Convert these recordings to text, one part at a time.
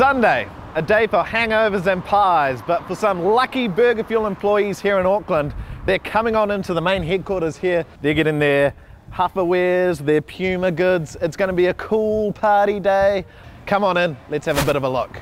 Sunday, a day for hangovers and pies, but for some lucky BurgerFuel employees here in Auckland, they're coming on into the main headquarters here. They're getting their Huffer wears, their Puma goods. It's going to be a cool party day. Come on in, let's have a bit of a look.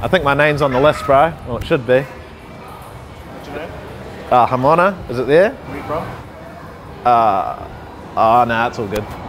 I think my name's on the list, bro. Well, it should be. What's your name? Uh, Hamona, is it there? Where you from? Uh, oh, no, it's all good.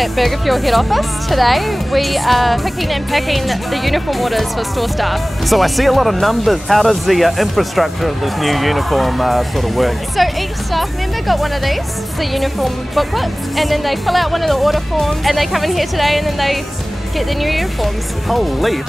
At BurgerFuel head office. Today we are picking and packing the uniform orders for store staff. So I see a lot of numbers. How does the uh, infrastructure of this new uniform uh, sort of work? So each staff member got one of these, it's a uniform booklet, and then they fill out one of the order forms and they come in here today and then they get their new uniforms. Holy!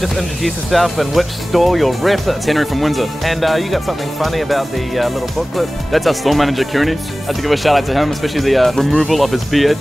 Just introduce yourself and which store you're repping. It's Henry from Windsor. And uh, you got something funny about the uh, little booklet. That's our store manager, Kieran. I have to give a shout out to him, especially the uh, removal of his beard.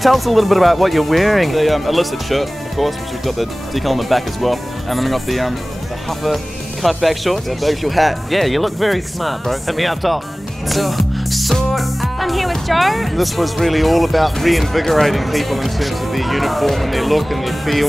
Tell us a little bit about what you're wearing. The um, illicit shirt, of course, which we've got the decal on the back as well. And then we've got the um, the Huffer cutback shorts, the BurgerFuel hat. Yeah, you look very smart, bro. Hit me up top. To sort out. Here with Joe. This was really all about reinvigorating people in terms of their uniform and their look and their feel.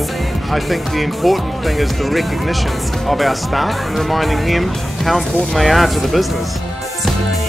I think the important thing is the recognition of our staff and reminding them how important they are to the business.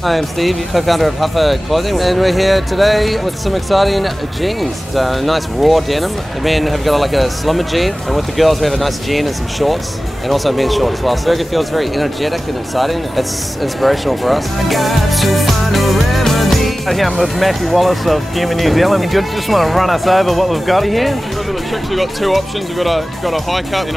Hi, I'm Steve, co-founder of Huffer Clothing, and we're here today with some exciting jeans. It's a nice raw denim. The men have got like a slimmer jean, and with the girls we have a nice jean and some shorts, and also a men's short as well. So BurgerFuel's very energetic and exciting. It's inspirational for us. I got to find a remedy. Here I'm with Matthew Wallace of Puma New Zealand. Do you just want to run us over what we've got here? We've got the chicks, we've got two options. We've got a got a high cut and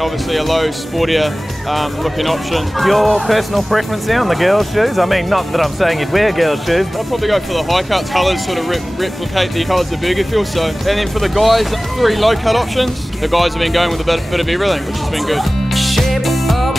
obviously a low, sportier um, looking option. Your personal preference there on the girls' shoes? I mean, not that I'm saying you'd wear girls' shoes. I'll probably go for the high cut colours, sort of rep- replicate the colours of BurgerFuel. So, and then for the guys, three low cut options. The guys have been going with a bit, bit of everything, which has been good. Shape up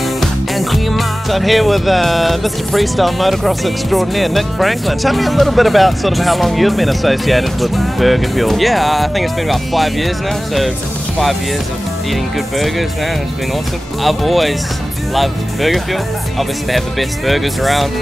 and clean my So I'm here with uh, Mr. Freestyle Motocross Extraordinaire, Nick Franklin. Tell me a little bit about sort of how long you've been associated with BurgerFuel. Yeah, I think it's been about five years now. So five years of eating good burgers, man. It's been awesome. I've always loved BurgerFuel. Obviously, they have the best burgers around.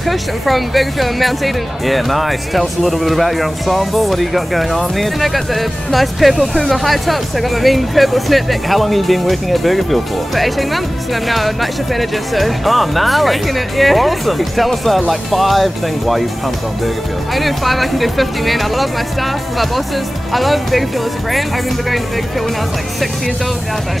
Kush, I'm from Burger and Mount Eden. Yeah, nice. Tell us a little bit about your ensemble. What do you got going on there? And I got the nice purple Puma high tops. I got my mean purple snapback How long have you been working at BurgerFuel for? for 18 months, and I'm now a night shift manager. So Oh, gnarly. Cracking it, yeah. Awesome. Tell us uh, like five things why you pumped on BurgerFuel. I do five, I can do 50, man. I love my staff, my bosses. I love BurgerFuel as a brand. I remember going to BurgerFuel when I was like six years old. Now that I'm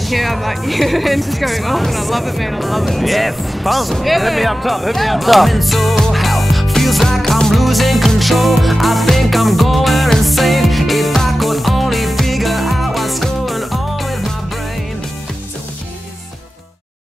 here, I'm like, yeah, and just going off, and I love it, man. I love it. Yes, pump. Yeah. Hit me up top. Hit me up top. Feels like I'm losing control. I think I'm going.